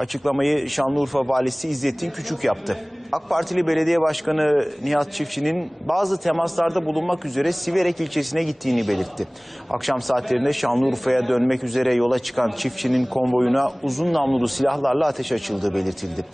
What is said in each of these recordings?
Açıklamayı Şanlıurfa Valisi İzzettin Küçük yaptı. AK Partili Belediye Başkanı Nihat Çiftçi'nin bazı temaslarda bulunmak üzere Siverek ilçesine gittiğini belirtti. Akşam saatlerinde Şanlıurfa'ya dönmek üzere yola çıkan çiftçinin konvoyuna uzun namlulu silahlarla ateş açıldığı belirtildi.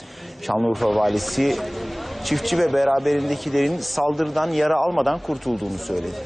Şanlıurfa Valisi çiftçi ve beraberindekilerin saldırıdan yara almadan kurtulduğunu söyledi.